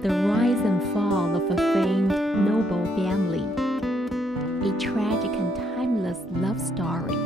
The rise and fall of a famed noble family. A tragic and timeless love story.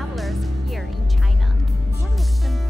Travelers here in China. What makes them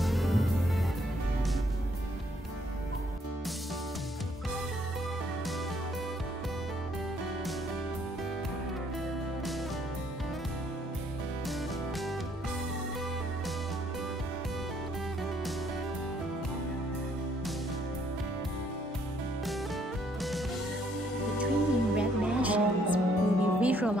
will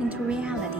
into reality.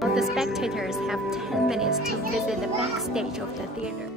The spectators have 10 minutes to visit the backstage of the theater.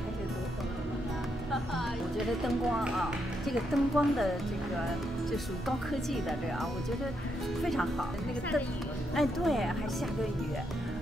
我们我觉得灯光啊，这个灯光的这个就属于高科技的这个啊，我觉得非常好。那个灯，哎，对，还下着雨，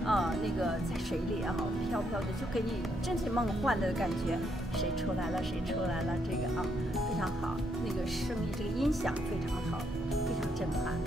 啊，那个在水里啊，飘飘的，就给你真是梦幻的感觉。谁出来了？谁出来了？这个啊，非常好。那个声音，这个音响非常好，非常震撼，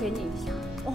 给你一下哇。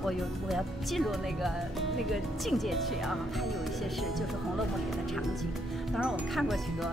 我有我要进入那个那个境界去啊！还有一些是就是《红楼梦》里的场景，当然我看过许多，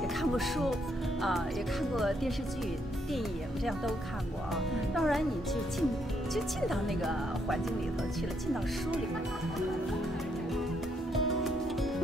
也看过书，啊，也看过电视剧、电影，这样都看过啊。当然你就进就进到那个环境里头去了，进到书里面。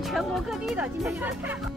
全国各地的今天真的太好。